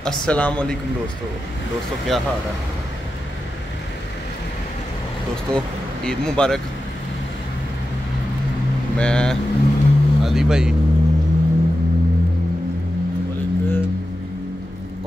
अस्सलाम वालेकुम दोस्तों। दोस्तों, क्या हाल है? दोस्तों, ईद मुबारक। मैं अली भाई।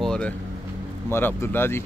और हमारा अब्दुल्ला जी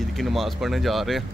ईद की नमाज़ पढ़ने जा रहे हैं।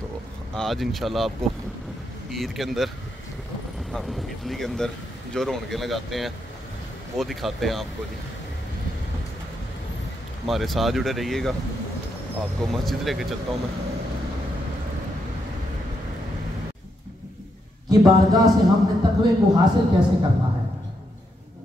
तो आज इंशाल्लाह आपको ईद के अंदर हम इटली के अंदर जो रौनकें लगाते हैं। वो दिखाते हैं आपको जी। हमारे साथ जुड़े रहिएगा। आपको मस्जिद लेके चलता हूँ मैं। कि बारगाह से हमने तकवे को हासिल कैसे करना है?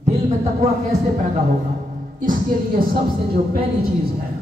दिल में तकवा कैसे पैदा होगा? इसके लिए सबसे जो पहली चीज़ है,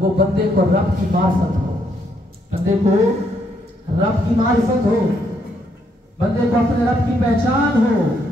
वो बंदे को रब की मार्फत हो। बंदे को रब की मार्फत हो। बंदे को अपने रब की पहचान हो।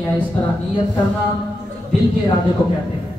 या इस तरह नियत करना दिल के इरादे को कहते हैं।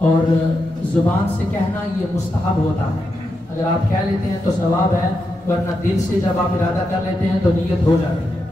और ज़ुबान से कहना ये मुस्तहब होता है। अगर आप कह लेते हैं तो सवाब है, वरना दिल से जब आप इरादा कर लेते हैं तो नीयत हो जाती है।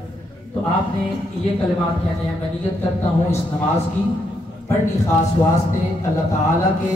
तो आपने ये कलिमात कहने हैं, मैं नीयत करता हूँ इस नमाज़ की। पढ़नी खास वास्ते अल्लाह ताला के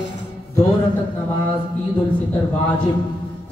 दो रकत नमाज़ ईद फितर वाजिब,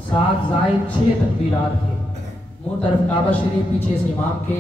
सात जायद छः तकबीरात के। मुँह तरफ़ काबा शरीफ, पीछे से इमाम के।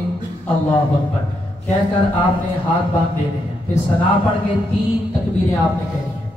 अल्लाह अकबर। कहकर आपने हाथ बाँध देने फिर सना पढ़ के तीन तकबीरें आपने कहनी है।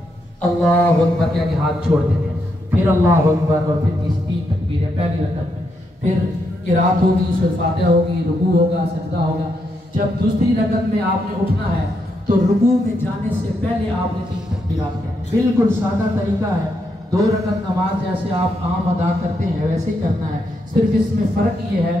अल्लाह अकबर कह के हाथ छोड़ देने हैं। फिर अल्लाह अकबर और फिर तीस तीन तकबीरें पहली रकत में। फिर किरात होगी सुल्फाते होगी, रुकू होगा, सजदा होगा। जब दूसरी रकत में आपने उठना है तो रुकू में जाने से पहले आपने तीन तकबीरात कहनी बिल्कुल सादा तरीका है। दो रकत नमाज़ जैसे आप आम अदा करते हैं, वैसे ही करना है। सिर्फ़ इसमें फ़र्क ये है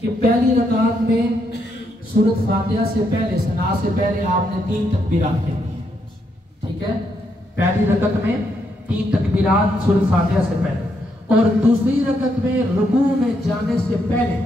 कि पहली रकात में सूरत फातिहा से पहले सना से पहले आपने तीन तकबीरात कहनी है। ठीक है? पहली रकत में तीन तकबीरात सूरत फातिहा से पहले। और दूसरी रकत में रुकू में जाने से पहले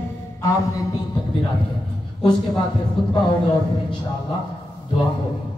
आपने तीन तकबीरात कहनी उसके बाद फिर खुतबा होगा और फिर इंशाल्लाह दुआ होगी।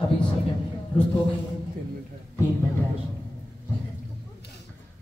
अभी समय दुरुस्त हो गई? तीन मिनट है।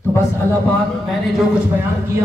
तो बस अल्लाह पाक मैंने जो कुछ बयान किया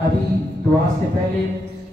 अभी दुआ से पहले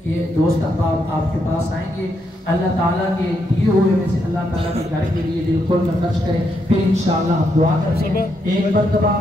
ये दोस्त अहबाब आपके पास आएंगे अल्लाह ताला के दिए हुए में से अल्लाह ताला के घर के लिए दिल खोल कर खर्च करें फिर इंशाअल्लाह हम दुआ करेंगे एक मरतबा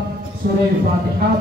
सूरह फातिहा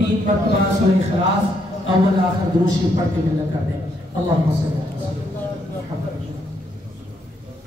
तीन मरतबा सूरह इखलास अव्वल आखिर दुरूशी पढ़ के मिलत कर दें अल्लाहुम्मा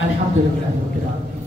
अल्हम्दुलिल्लाह रब्बिल आलमीन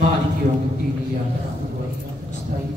मालिक यौमिद्दीन इय्याका नअबुदु व इय्याका नस्तईन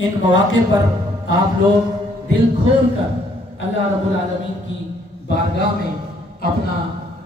इन मौके पर आप लोग दिल खोल कर अल्लाह रब्बुल आलमीन की बारगाह में अपना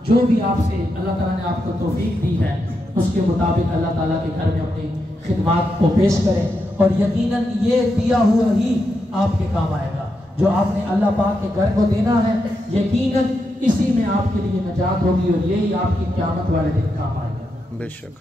जो भी आपसे अल्लाह ताला ने आपको तौफीक दी है उसके मुताबिक अल्लाह ताला के घर में अपनी खिदमात को पेश करें और यकीनन ये दिया हुआ ही आपके काम आएगा जो आपने अल्लाह पाक के घर को देना है यकीनन इसी में आपके लिए नजात होगी और यही आपकी क्यामत वाले दिन काम आएगा बेशक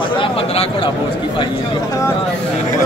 पता पंद्रह घोड़ा बोस की पाई है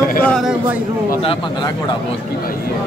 मुबारक भाई रो पता पंद्रह घोड़ा बोस की पाई है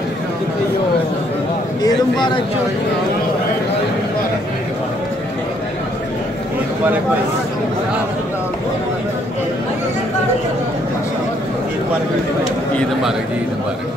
ईद मुबारक जी ईद मुबारक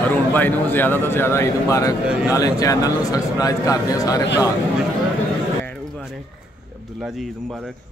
ਅਰੁਣ ਭਾਈ ਨੂੰ ਜ਼ਿਆਦਾ ਤੋਂ ਜ਼ਿਆਦਾ ਈਦ ਮੁਬਾਰਕ ਨਾਲੇ ਚੈਨਲ ਨੂੰ ਸਬਸਕ੍ਰਾਈਬ ਕਰ ਦਿਓ ਸਾਰੇ ਭਰਾ खैर मुबारक अब्दुल्ला जी ईद मुबारक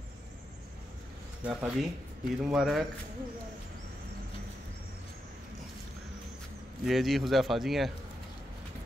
राफा जी ईद मुबारक ये जी हुजैफा जी हैं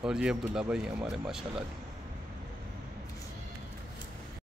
और ये अब्दुल्ला भाई हैं हमारे माशाल्लाह जी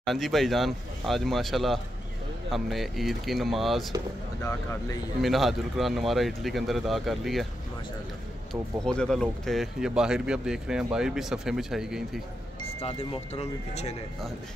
हाँ जी भाई जान आज माशाल्लाह हमने ईद की नमाज़ अदा कर ली है। मिनहाजुल कुरान हमारा इटली के अंदर अदा कर ली है। माशाल्लाह। तो बहुत ज़्यादा लोग थे ये बाहर भी अब देख रहे हैं बाहर भी सफ़े बिछाई गई थी। उस्ताद मोहतरम भी पीछे ने। हाँ जी।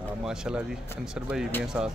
हाँ माशाल्लाह जी अंसर भाई भी हैं साथ।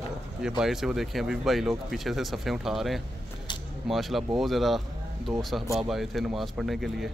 तो ये बाहर से वो देखें अभी भी भाई लोग पीछे से सफ़े उठा रहे हैं। माशाल्लाह बहुत ज़्यादा दोस्त अहबाब आए थे नमाज़ पढ़ने के लिए।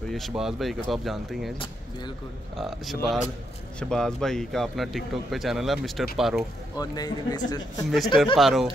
तो ये शबाज भाई का तो आप जानते ही हैं जी। बिल्कुल। शबाज शबाज भाई का अपना टिकटॉक पे चैनल है मिस्टर पारो। और नहीं मिस्टर। मिस्टर पारो।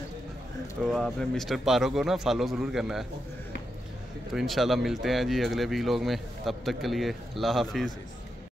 तो आपने मिस्टर पारो को ना फॉलो ज़रूर करना है। तो इन मिलते हैं जी अगले वीलॉग में। तब तक के लिए अल्लाह हाफिज़।